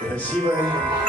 Красивые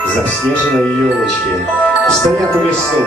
заснеженные елочки стоят у лесу.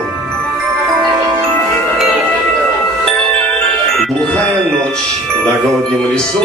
Глухая ночь в новогоднем лесу,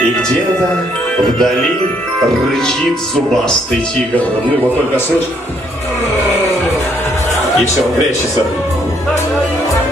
и где-то вдали рычит зубастый тигр. Ну его только слышишь, и все, он прячется.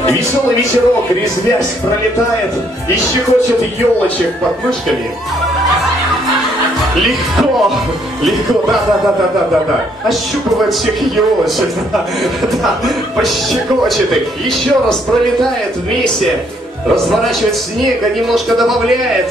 Веселый ветерок, резвясь, пролетает и щекочет елочек под мышками. Легко, легко, да, да, да, да, да, да, да. Ощупывает всех елочек, да, да, пощекочет их. Еще раз пролетает вместе, разворачивает снега, немножко добавляет,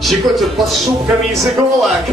щекочет под шубками из иголок.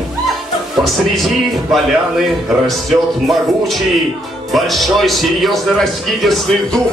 Посреди поляны растет могучий, большой, серьезный, раскидистый дуб.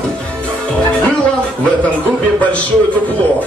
Было в этом дубе большое дупло.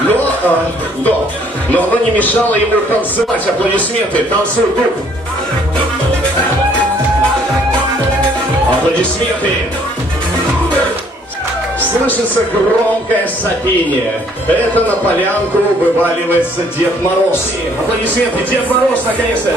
Но, а, да, но оно не мешало ему танцевать. Аплодисменты, танцуй дуб. Аплодисменты. Слышится громкое сопение. Это на полянку вываливается Дед Мороз. Аплодисменты, Дед Мороз, наконец-то.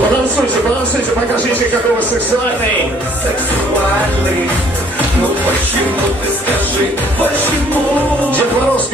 Потанцуйте, потанцуйте, покажите, какой вы сексуальный. Сексуальный. Ну почему ты скажи, почему?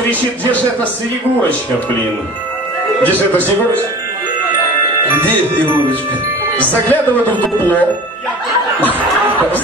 Кричит, где же эта Снегурочка, блин? Где же эта Снегурочка? Где Снегурочка? Заглядывает в дупло.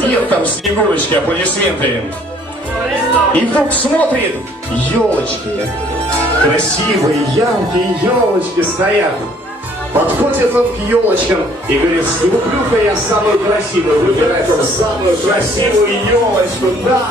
Нет там Снегурочки, аплодисменты. И вдруг смотрит, елочки, красивые, яркие елочки стоят. Подходит он к елочкам и говорит, скуплю-ка я самую красивую. Выбирает он самую красивую елочку, да.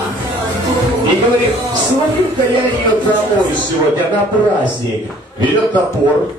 И говорит, смотрю-ка я ее домой сегодня на праздник. Берет топор.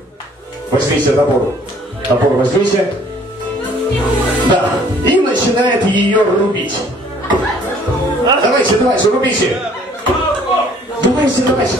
Возьмите топор. Топор возьмите. Да. И начинает ее рубить. Давайте, давайте, рубите. Давайте, давайте.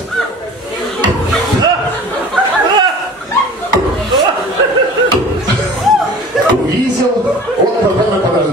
Увидел, он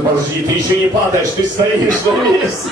подожди, подожди, ты еще не падаешь, ты стоишь на месте.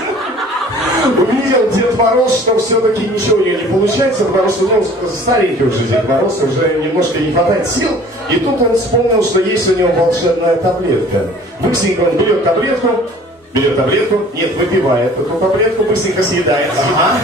Увидел Дед Мороз, что все-таки ничего у него не получается, потому что ну, старенький уже Дед Мороз, уже немножко не хватает сил. И тут он вспомнил, что есть у него волшебная таблетка. Быстренько он берет таблетку, берет таблетку, нет, выпивает эту таблетку, быстренько съедает. Ага.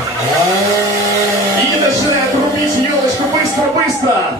И начинает рубить елочку быстро-быстро.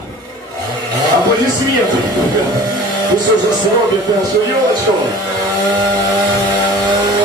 Аплодисменты. Пусть уже срубит нашу елочку.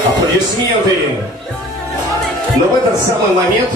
Аплодисменты. Но в этот самый момент,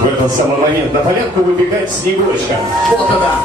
в этот самый момент на полянку выбегает Снегурочка. Вот она.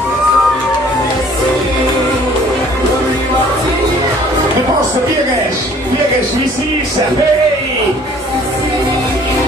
Ты просто бегаешь, бегаешь, веселишься. Эй!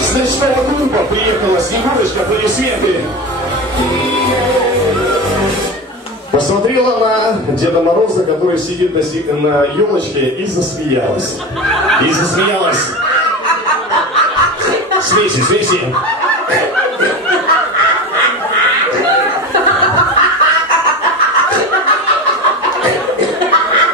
С ночного клуба приехала Снегурочка, аплодисменты. Посмотрела на Деда Мороза, который сидит на, си- на елочке, и засмеялась. И засмеялась. Смейся, смейся.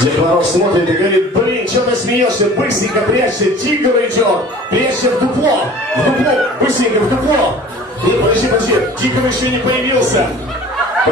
Дед Мороз смотрит и говорит, блин, что ты смеешься? Быстренько прячься, тигр идет. Прячься в дупло, в дупло, быстренько в дупло. Нет, подожди, подожди, тигр еще не появился.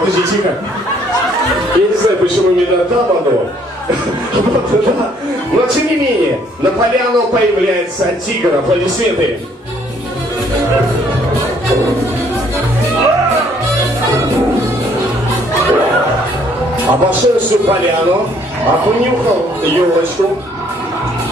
Подожди, тихо. Я не знаю, почему именно там оно. Вот, да. Но тем не менее, на поляну появляется тигр. Аплодисменты. Обошел всю поляну, обнюхал елочку,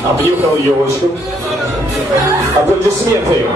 обнюхал елочку. Аплодисменты.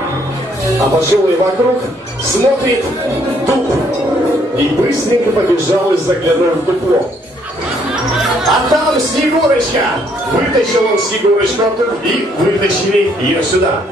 Обошел и вокруг, смотрит. И быстренько побежал и заглянул в дупло. А там Снегурочка! Вытащил он Снегурочку оттуда и вытащили ее сюда.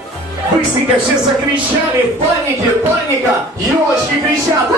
Быстренько все закричали в панике, паника! Елочки кричат!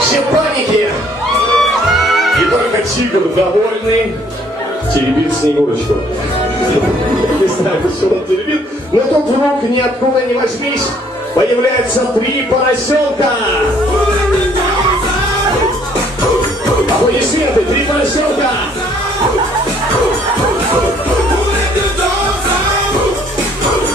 Все в панике! И только тигр довольный теребит Снегурочку. Не знаю, почему он теребит, но тут вдруг ниоткуда не возьмись появляются три поросенка.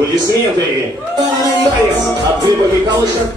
Аплодисменты. Танец от Глеба Михайловича.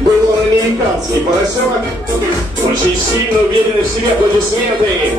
Был он американский поросенок. Очень сильно уверенный в себе аплодисменты.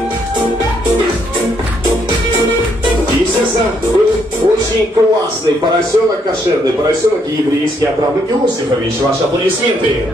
Естественно, был очень классный поросенок, кошерный поросенок и еврейский Абрам Иосифович. Ваши аплодисменты.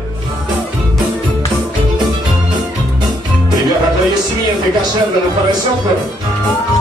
Ребята, аплодисменты кошерному поросенку.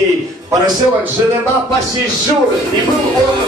Французский поросенок Женеба Пассижур. И был он...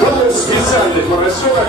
Был специальный поросенок.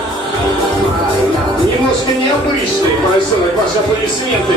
Немножко необычный поросенок. Ваши аплодисменты.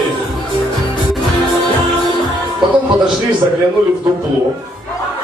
Потом подошли, заглянули в дупло.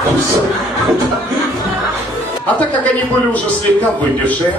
А так как они были уже слегка выпившие,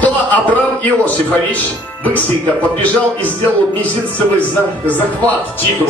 то Абрам Иосифович быстренько подбежал и сделал месяцевый за- захват тигру.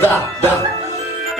Да, да.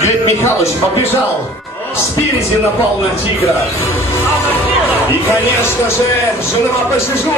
Глеб Михайлович побежал, спереди напал на тигра. И, конечно же, жена посижу,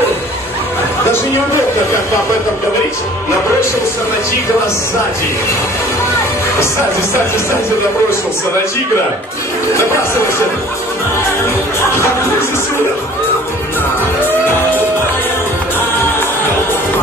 даже неудобно как-то об этом говорить, набросился на тигра сзади. Сзади, сзади, сзади набросился на тигра. Набрасывайся. Отбросься сюда.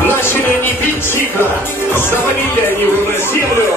Начали они бить тигра. Завалили они его на землю.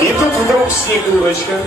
И тут вдруг Снегурочка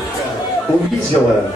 увидела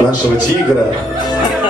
нашего тигра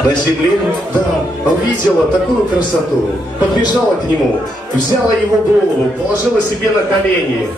на земле, да, увидела такую красоту, подбежала к нему, взяла его голову, положила себе на колени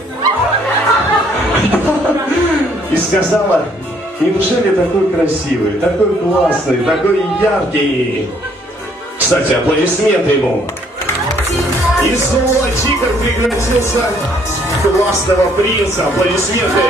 и сказала, неужели такой красивый, такой классный, такой яркий. Кстати, аплодисменты ему. И злой тигр превратился в классного принца. Аплодисменты.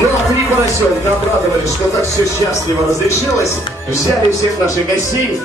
Ну а три поросенка обрадовались, что так все счастливо разрешилось, взяли всех наших гостей,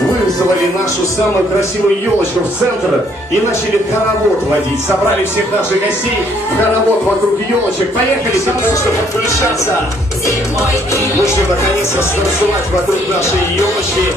вызвали нашу самую красивую елочку в центр и начали хоровод водить. Собрали всех наших гостей в хоровод вокруг елочек. Поехали со мной, чтобы включаться. И Нужно наконец-то станцевать вокруг нашей елочки.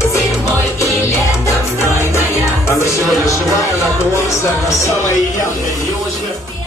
зимой и летом стройная. Она сегодня живая, классная, она самая яркая елочка.